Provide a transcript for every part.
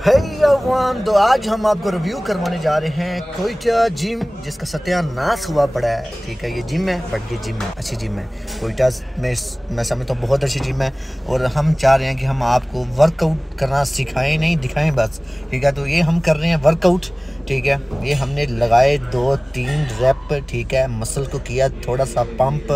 तो आज हम आपको रिव्यू करवाने जा रहे हैं कोयटा जिम जिसका सत्यानाश हुआ पड़ा है। ठीक है, ये जिम है बट ये जिम है। अच्छी जिम है। कोयटा में मैं समझता हूँ, बहुत अच्छी जिम है। और हम चाह रहे हैं कि हम आपको वर्कआउट करना सिखाएँ, नहीं दिखाएँ बस। ठीक है तो ये हम कर रहे हैं वर्कआउट ठीक है, ये हमने लगाए दो, तीन रैप ठीक है मसल को किया, थोड़ा सा पंप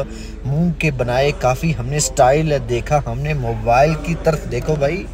मुँह के बनाए, काफ़ी हमने स्टाइल देखा, हमने मोबाइल की तरफ़ देखो भाई।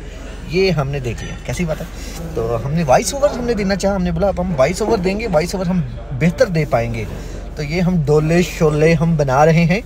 ये हमने देख लिया। कैसी बात है? तो हमने वॉइस ओवर हमने देना चाहा हमने बोला अब हम वॉइस ओवर देंगे वॉइस ओवर हम बेहतर दे पाएँगे। तो ये हम डोले शोले हम बना रहे हैं।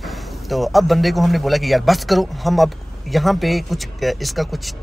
तो अब बंदे को हमने बोला कि यार बस करो हम अब यहाँ पे कुछ इसका कुछ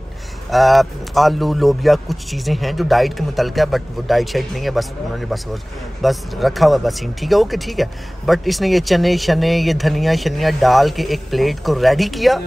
आ, आलू लोबिया कुछ चीज़ें हैं जो डाइट के मुतल है बट वो डाइट शाइट नहीं है बस उन्होंने बस वो बस रखा हुआ बस सीन ठीक है? ओके ठीक है। बट इसने ये चने शने ये धनिया शनिया डाल के एक प्लेट को रेडी किया।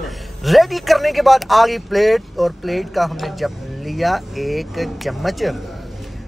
रेडी करने के बाद आ गई प्लेट और प्लेट का हमने जब लिया एक चम्मच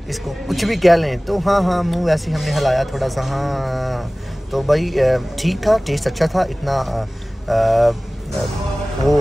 इसको कुछ भी कह लें तो हाँ हाँ मुँह ऐसे हमने हिलाया थोड़ा सा हाँ। तो भाई ठीक था टेस्ट अच्छा था इतना आ, आ, वो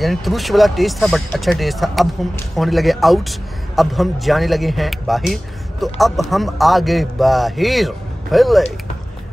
यानी तुरुष वाला टेस्ट था बट अच्छा टेस्ट था। अब हम होने लगे आउट अब हम जाने लगे हैं बाहर। तो अब हम आ गए बाहर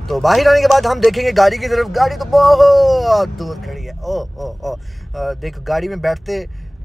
तो बाहर आने के बाद हम देखेंगे गाड़ी की तरफ़। गाड़ी तो बहुत दूर खड़ी है। ओ ओ ओ। देखो गाड़ी में बैठते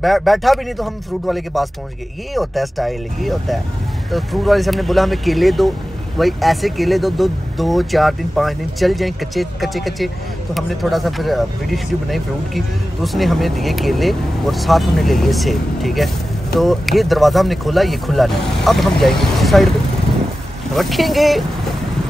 बै, बैठा भी नहीं तो हम फ्रूट वाले के पास पहुँच गए। ये होता है स्टाइल ये होता है। तो फ्रूट वाले से हमने बोला हमें केले दो। वही ऐसे केले दो दो दो चार दिन पाँच दिन चल जाएँ कच्चे कच्चे कच्चे। तो हमने थोड़ा सा फिर वीडियो शीडियो बनाई फ्रूट की। तो उसने हमें दिए केले और साथ हमने ले लिए सेब ठीक है? तो ये दरवाज़ा हमने खोला ये खुला नहीं। अब हम जाएँगे दूसरी साइड पर रखेंगे।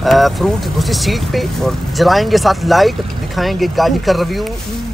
फ्रूट दूसरी सीट पे और जलाएँगे साथ लाइट दिखाएँगे गाड़ी का रिव्यू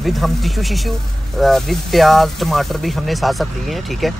विद हम टिशू शिशु विद प्याज, टमाटर भी हमने साथ साथ लिए हैं, ठीक है?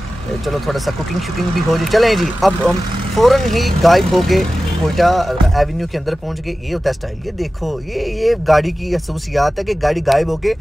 चलो थोड़ा सा कुकिंग शुकिंग भी हो जाए। चलें जी, अब हम फ़ौरन ही गायब हो गए, कोयटा एवेन्यू के अंदर पहुँच गए। ये होता स्टाइल ये देखो, ये ये गाड़ी की खसूसियात है कि गाड़ी गायब होके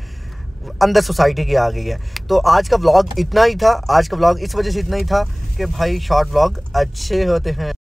अंदर सोसाइटी की आ गई है। तो आज का व्लॉग इतना ही था, आज का व्लॉग इस वजह से इतना ही था कि भाई शॉर्ट व्लॉग अच्छे होते हैं।